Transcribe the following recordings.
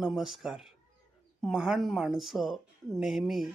नमस्कार. महान माणसं नेहमी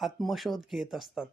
आत्मशोध घेत असतात.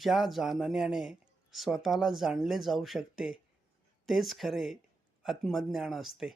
ज्या जाणण्याने स्वतःला जाणले जाऊ शकते तेच खरे आत्मज्ञान असते.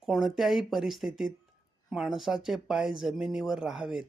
कोणत्याही परिस्थितीत माणसाचे पाय जमिनीवर राहावेत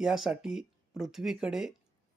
यासाठी पृथ्वीकडे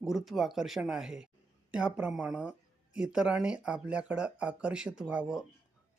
गुरुत्वाकर्षण आहे. त्याप्रमाणे इतरांनी आपल्याकडं आकर्षित व्हावं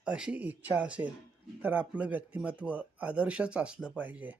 अशी इच्छा असेल तर आपलं व्यक्तिमत्व आदर्शच असलं पाहिजे.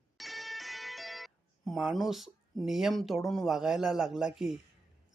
माणूस नियम तोडून वागायला लागला की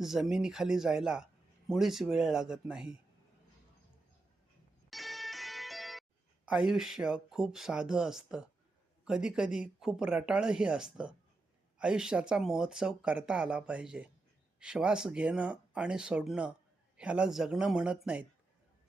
जमिनीखाली जायला मुळीच वेळ लागत नाही. आयुष्य खूप साधं असतं. कधीकधी खूप रटाळही असतं. आयुष्याचा महोत्सव करता आला पाहिजे. श्वास घेणं आणि सोडणं ह्याला जगणं म्हणत नाहीत.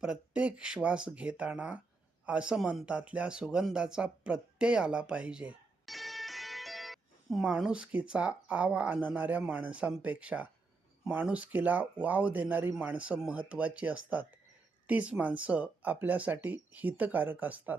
प्रत्येक श्वास घेताना आसमंतातल्या सुगंधाचा प्रत्यय आला पाहिजे. माणुसकीचा आव आणणाऱ्या माणसांपेक्षा माणुसकीला वाव देणारी माणसं महत्त्वाची असतात. तीच माणसं आपल्यासाठी हितकारक असतात.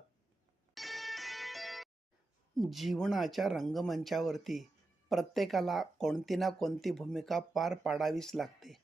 जीवनाच्या रंगमंचावरती प्रत्येकाला कोणती ना कोणती भूमिका पार पाडावीच लागते.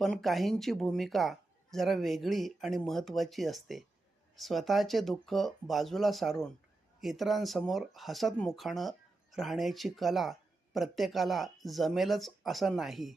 पण काहींची भूमिका जरा वेगळी आणि महत्त्वाची असते. स्वतःचे दुःख बाजूला सारून इतरांसमोर हसतमुखानं राहण्याची कला प्रत्येकाला जमेलच असं नाही.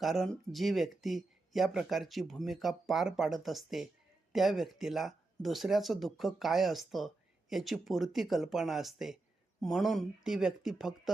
कारण जी व्यक्ती या प्रकारची भूमिका पार पाडत असते त्या व्यक्तीला दुसऱ्याचं दुःख काय असतं याची पुरती कल्पना असते. म्हणून ती व्यक्ती फक्त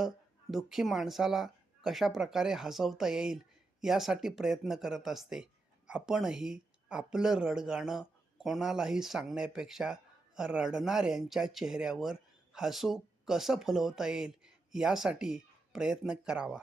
दुःखी माणसाला कशा प्रकारे हसवता येईल यासाठी प्रयत्न करत असते. आपणही आपलं रडगाणं कोणालाही सांगण्यापेक्षा रडणाऱ्यांच्या चेहऱ्यावर हसू कसं फुलवता येईल यासाठी प्रयत्न करावा.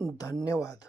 धन्यवाद.